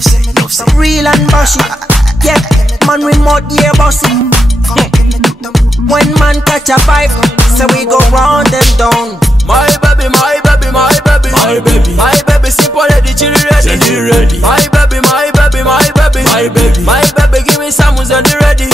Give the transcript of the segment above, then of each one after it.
Real and bushy. Yeah, man remote gear bossy. When man catch a vibe, so we go round and down. My baby, my baby, my baby, My baby. my baby, simple lady, chili ready, Chili ready. My baby, my baby, my baby, My baby. my baby, give me some who's ready.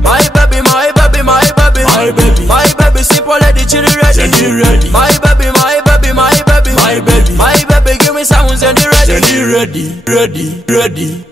My baby, my baby, my baby, My baby. my baby, simple lady, chili ready, Chili ready. My baby, my baby, my baby, My baby, give me sounds and they ready. Send it ready, ready, ready.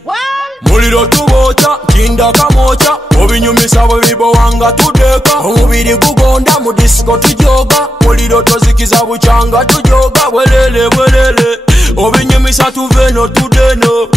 Muliro tubocha, kinda kamocha Obinyumisa bwebibo wanga tudeka Omubiri gugonda mu disco tujoga Muliro tozikiza buchanga tujoga Bwelele bwelele Obinyumisa tuveno tudeno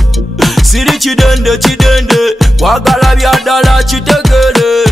Siri chidende chidende. Wagala byadala kitegere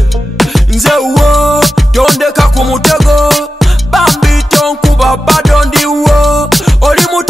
Nze uwo, tondeka ku mutego Bambi tonkuba bado ndiwo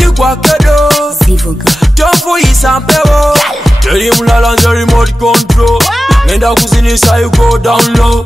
oli muti gwa kedo Zivuga. tonfuyisa mpewo teri mulala nze remote control ngenda kuzinisa you go down low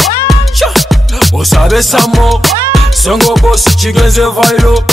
Sha! osabe samo senga obosi kigenze vairo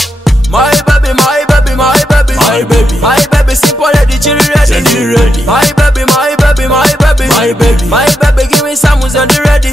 My baby, my baby, my baby, My baby. my baby, simple lady, chili ready, Chili ready. My baby, my baby, my baby, My baby. my baby, give me some who's ready.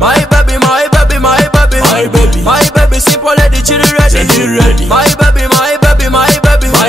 My baby, my baby, my baby, My baby. my baby, simple lady, chili ready, Chili ready. My baby, my baby, my baby,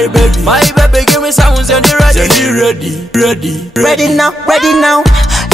My baby. my baby, give me some who's ready. Ready, ready, ready, Ready now, ready now.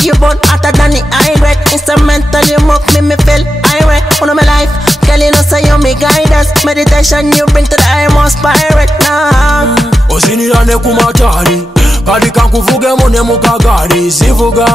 You born hotter than the irate. Instrumental, you make me me feel irate. One of my life, girl, you know say you me guidance. Meditation you bring to the highest pirate now. ozinira ne ku mataali kali kankuvugemu ne mu kagaali zivuga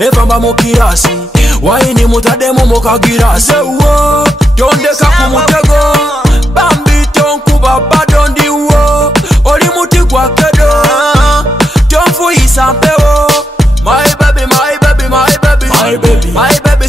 evamba mu kirasi wayini mutaddemu mu kagirasi wo tondeka ku mutego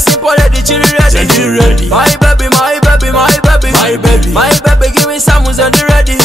my baby, simple lady, chili ready, Chili ready. My baby, my baby, my baby, My baby. my baby, give me some who's ready.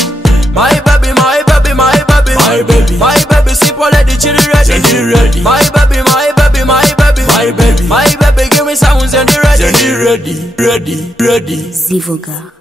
My baby, my baby, my baby, My baby. my baby, simple lady, chili ready, Chili ready. My baby, my baby, my baby, My baby. my baby, give me some who's ready. ready, ready, ready, ready. Zivuga.